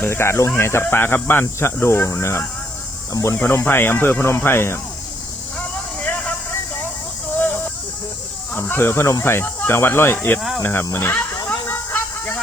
บรรยากาศลงแห่จับปลาครับบ้านชะโดนะครับตำบลพนมไพรอำเภอพนมไพรครับอำเภอพนมไพรจังหวัดร้อยเอ็ดนะครับมื่อนี้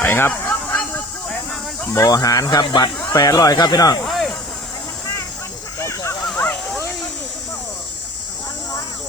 ไปครับบ่อหารครับบัตรแปดร้อยครับพี่น้อง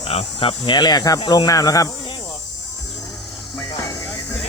เอาครับแหแรกครับลงน้ำแล้วครับ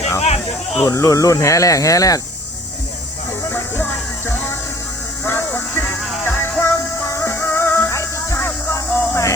เอารุ่นรุ่นรุ่นแหแรกแหแรก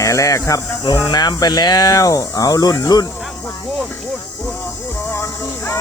แหมแรกครับ ลงน้ำไปแล้ว เอารุ่นรุ่น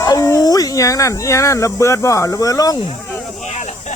เอาอุ้ยอย่างนั้นอย่างนั้นระเบิดบ่ระเบิดลง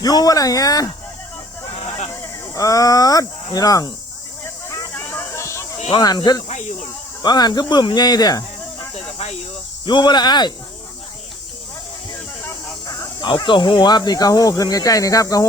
อยู่วะไรเงี้ยเออพี่น้องวางหันขึ้นวางหันขึ้นบึ้มไงเถอะอยู่วะไรไอ้เอากระโหครับนี่กระโหขึ้นใกล้ๆนี่ครับกระโห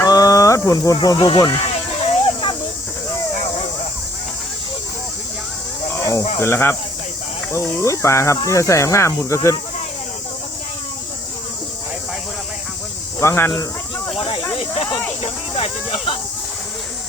เออผุนผุนผุนผุนผุนโอ้ขึ้นแล้วครับโอ้ยปลาครับนี่จะใส่งามผุนก็ขึ้นวางหัน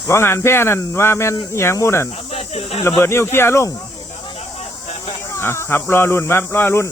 วางหันแพ้นั่นว่าแม่นหย่างมูนั่นระเบิดนิ้วเคลียร์ลงอะครับรอรุ่นครับรอรุ่น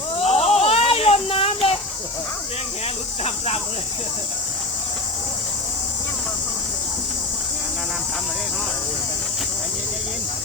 โอ้ยลมน้ำเลย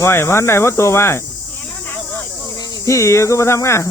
ไหวมันได้เพราะตัวมาพี่ก็มาทำงาน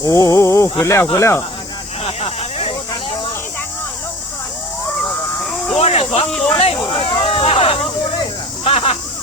โอ้โหขึ้นแล้วขึ้นแล้วโหเนี่ยสองตัวเลย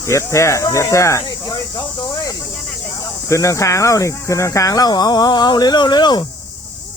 เฮ็ดแท้เฮ็ดแท้ขึ้นทางคางเล่านี่ขึ้นทางคางเล่าเอาเอาเอาเร็วเร็วเร็ว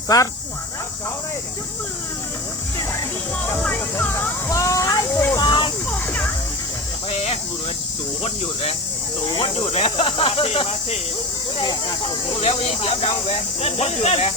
สัดแดเลยสูคนหยุดเลยสูคนหยุดเลยมาสิมาสิแล้วยังเสียดังไปคนหยุดเลย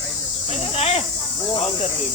เขาจะถึง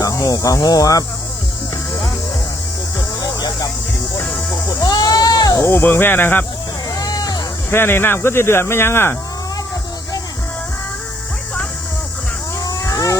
กะโหกะโหครับโอ้เบิ่งแพ้นะครับแพ้ในน้ำก็จะเดือดไม่ยั้งอะโอ้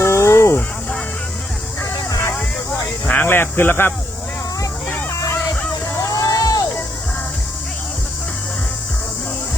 หางแรกขึ้นแล้วครับ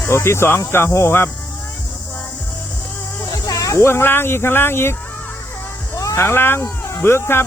ตัวที่สองกะโหครับโอ้ข้างล่างอีกข้างล่างอีกข้างล่างเบือกครับ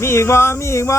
มีอีกบ่มีอีกบ่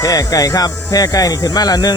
แพ่ไก่ครับแพ่ไก่นี่ขึ้นมาละหนึ่ง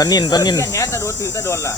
ลานินปลานินแง่ตะโดนถือตะโดนล่ะ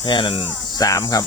แพร่นั่นสามครับ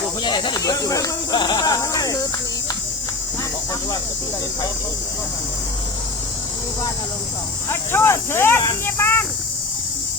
ดูพญาใหญ่ท่านเดือดอยู่โทษเถิดที่บ้าน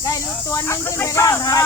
ได้ลูกตัวนึงที่ไม่ได้หา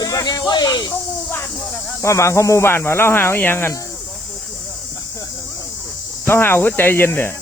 ถึงวันนี้เว้ยก็บางข้อมูลบ้านว่าเราหาวอหย่างกันเราหาวหัวใจเย็นเนี่ย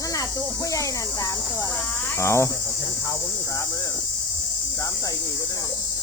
นั่นน่ะตัวผู้ใหญ่นั่นสามตัวเอา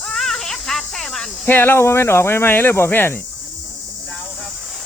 อ้าแหกขาดแค่มันแพร่เราบ่แม่นออกใหม่ๆเลยบ่แพร่นี่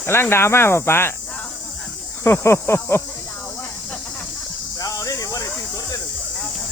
กำลังดาวมากป่ะปะ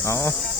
เอาคน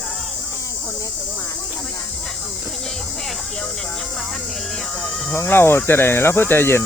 ของเราจะได้เราเพื่อใจเย็น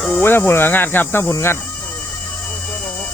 โอ้ถ้าผุนงานครับถ้าผุนงาน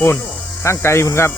ผุนตั้งไกลผุนครับ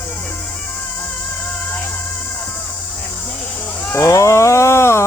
โอ้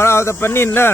เราจะปนิ่นเด้อ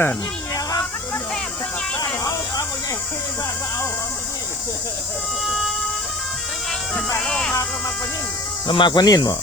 น้ำมากว่านิ่นบ่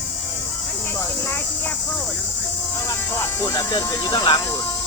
พูดอะเดินไปอยู่ตั้งหลังพูด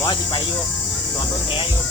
ว่าจะไปอยู่ตอนรถแหอยู่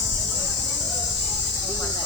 โคตร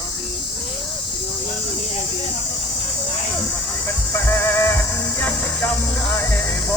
อะว้าย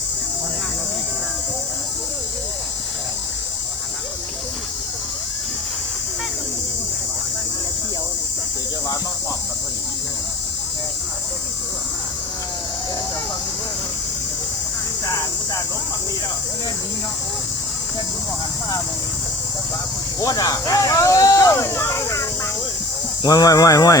ว้ายว้ายว้าย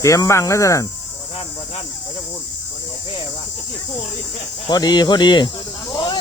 เตรียมบังแล้วจ้ะนั่นท่านบ่ท่านไปจะพูดโอเคป่ะพอดีพอดีย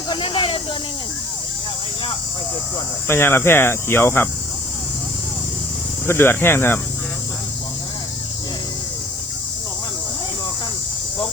คนนั้นได้แล้วตัวหนึงอะเป็นยังละแพร่เขียวครับก็เดือดแห้งครับ ผม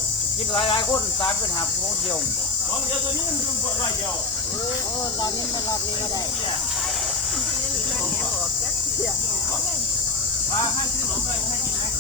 กินหลายหลายคนสามเป็นหับโมงเดียวโอ้ตอนนี้มันรอบนี้ก็ได้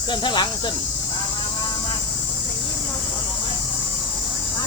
เส้นทั้งหลังเส้น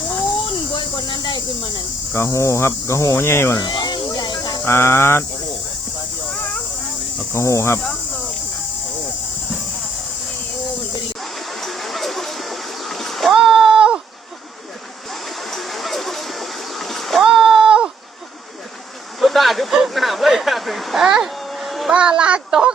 คุณบวยคนนั้นได้ขึ้นมานั่นกระโหครับกระโหใหญ่กว่าน่ะอาดกระโหครับ โอ้มันเป็น โอ้โอ้ รถด่าคือพวกหนามเลยค่ะปลาลากตก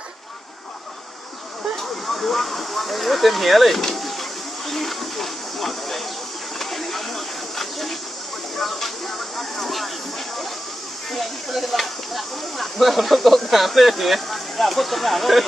เต็มเหียเลย เมื่อเราตกน้ำเลยเนี่ยอยากพูดตกน้ำเลย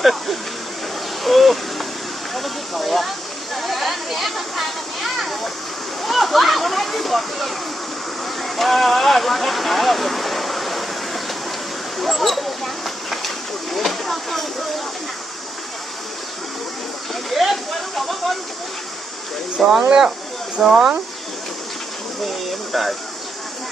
โอ้เขาไม่พูดเขาอะว้าวเป็นพักหนาเรา สองแล้วสองนี่มันตาย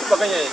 บอกกันยัง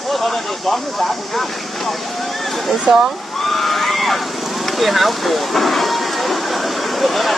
โอ้เขาจะได้สองหรือสามคนเป็นสองที่หาโขง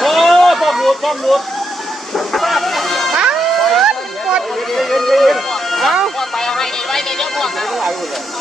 โอ้ป้อมหลุดป้อมหลุดอ้าวกดเอาไปเอาให้ดีไว้ในเรื่องพวกนั้น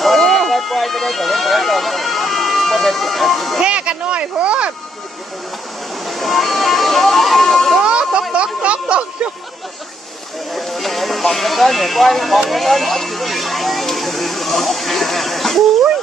โอ้ปล่อยไปได้ก่อนปล่อยก่อนก็เป็นแค่กันหน่อยโพด โอ้ตกตกตกตกของกันต้นปล่อยของกันต้นอุ้ย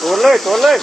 ตัวเลยตัวเลย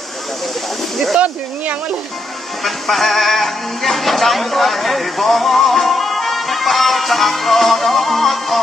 ดิต้นถึงเงียงมันเลยเป็นแฟนยังจำได้บ่ป้าจากรอรอทอ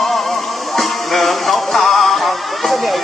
เลื่องน้ำตา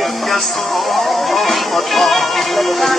ยังจะโสดทอ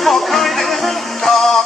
บ่เคยลืมดอก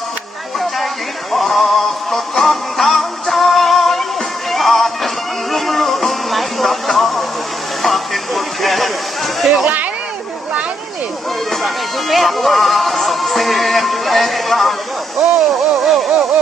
โอ้โอ้โอ้โอ้โอ้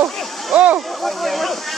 โอ้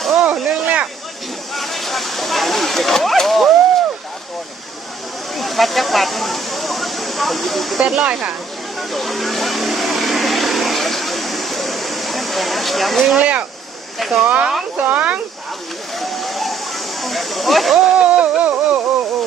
โอ้หนึ่งแล้วบัดจักบัดเป็ดร้อยค่ะหนึ่งแล้วสองสองโอ้โอ้โอ้โอ้โอ้โอ้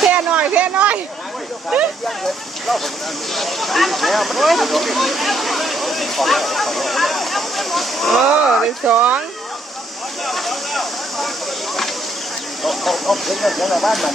แค่หน่อยแค่หน่อย โอ้เป็นสองเอาถึงกันแล้วบ้านมัน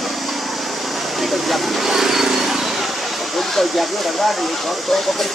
คุณก็อยากรู้กันว่าดีของตัวก็เป็น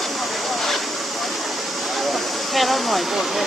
แค่เท่าหน่อยโบดเลย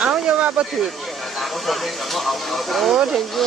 เอาอย่าว่าบ่ถือโอ้ถึงอยู่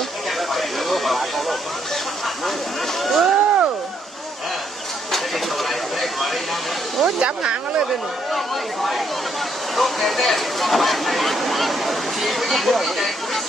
โอ้โอ้จับหางมาเลยเป็น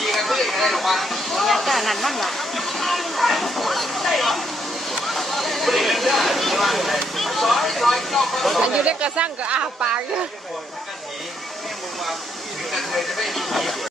ยังแต่นั่นมันวะอันอยู่ได้กระสั่งก็อ้าปากเนี่ย